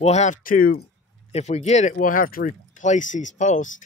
We'll have to, if we get it, we'll have to replace these posts.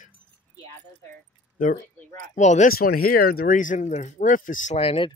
Yeah, those are The, completely rotten. well, this one here, the reason the roof is slanted,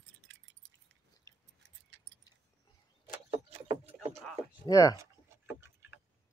Oh gosh. yeah.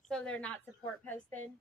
So they're not support posted?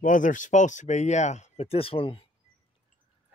Well, they're supposed to be, yeah. But this one,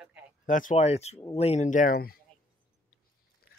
Okay. that's why it's leaning down.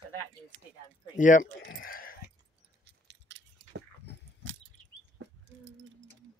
So that needs to be done pretty Yep. quickly.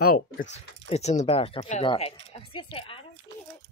Oh, it's it's in the back. I Oh, forgot. okay. I was gonna say I don't see it.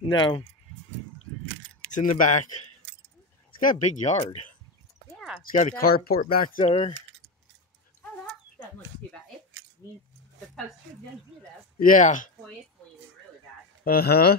No, it's in the back. It's got a big yard. Yeah. It's got a it does. carport back there. Oh, that doesn't look too bad. It needs the poster's gonna do this. Yeah. Boy, it's leaning really bad. Uh huh.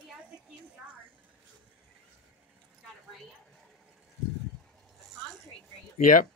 Yeah, it's a cute yard. Got a ramp. A concrete ramp. Yep.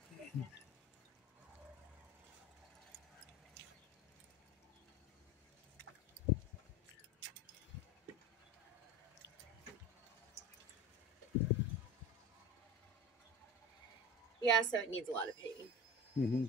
Yeah, so it needs a lot of painting. hmm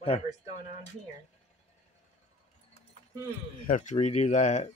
Whatever's going on here. Hmm. Have to redo that.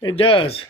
It does.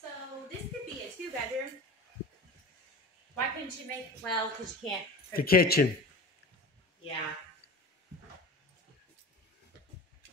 So this could be a two bedroom. Couldn't you make well? Because you can't. The kitchen. Yeah.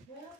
Well,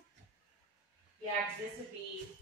yeah, because this would be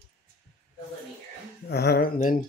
the living room, Uh huh. And then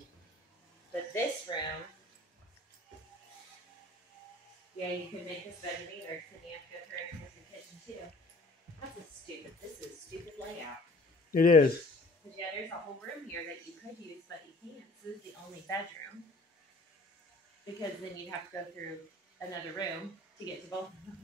but this room. Yeah, you could make this bedroom either, because you have to go through it with your kitchen too. That's a stupid. This is a stupid layout. it is. Because yeah, there's a whole room here that you could use, but you can't. This is the only bedroom. Because then you'd have to go through another room to get to both of them,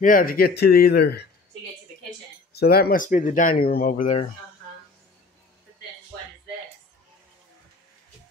Yeah, to get to either. to get to the kitchen. So that must be the dining room over there. Uh huh. But then what is this?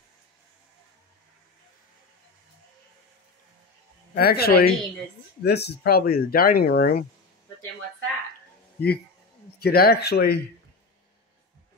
That's what I Actually, mean is- this is probably the dining room. but then what's that? You could actually.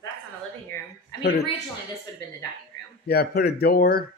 That's not a living room. I mean, originally this would have been the dining room. yeah, put a door.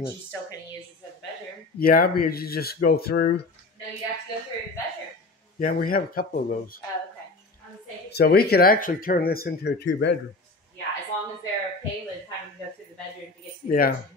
And But you still couldn't use this as a bedroom. yeah, because you just go through. No, you have to go through the bedroom. Yeah, we have a couple of those. Oh, okay. I. So we could actually turn this into a two bedroom. Yeah, as long as they're okay with having to go through the bedroom to get to the Yeah. kitchen.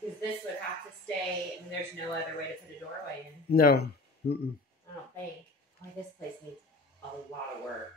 Because this would have to stay, and there's no other way to put a doorway in. No. Mm-mm. I don't think. Boy, this place needs a lot of work.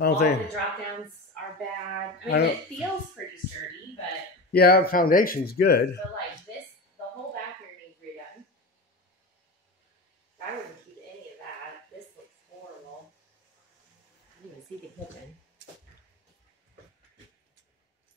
I don't All think. the drop downs are bad. I I mean, don't- it feels pretty sturdy, but Yeah, foundation's good. but like this, the whole bathroom needs redone. I wouldn't keep any of that. This looks horrible. You can see the kitchen.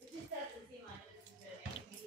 It just doesn't seem like this is gonna make me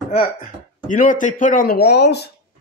very well. Uh, you know what they put on the walls? I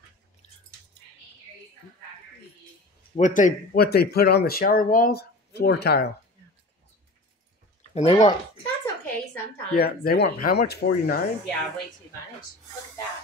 can't hear you. Something's back here with you. What they what they put on the shower walls? Floor Mhm. tile. And they want That's okay sometimes. yeah they want how much? Forty nine. Yeah, way too much. Look at that.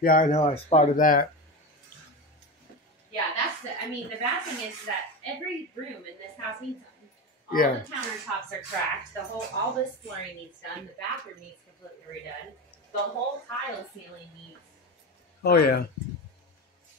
Yeah, I know. I spotted that. Yeah, that's the. I mean, the bad thing is that every room in this house needs something. All Yeah. the countertops are cracked. The whole, all this flooring needs done. The bathroom needs completely redone. The whole tile ceiling needs. Oh yeah.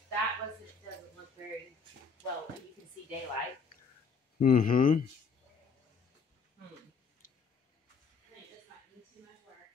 That wasn't doesn't look very well. You can see daylight. Mm-hmm. Hmm. I think this might be too much work.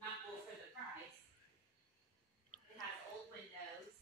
Not full for the price. It has old windows.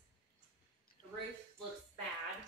The roof looks bad.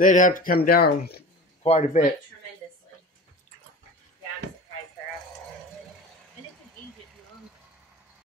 They'd have to come down quite a bit.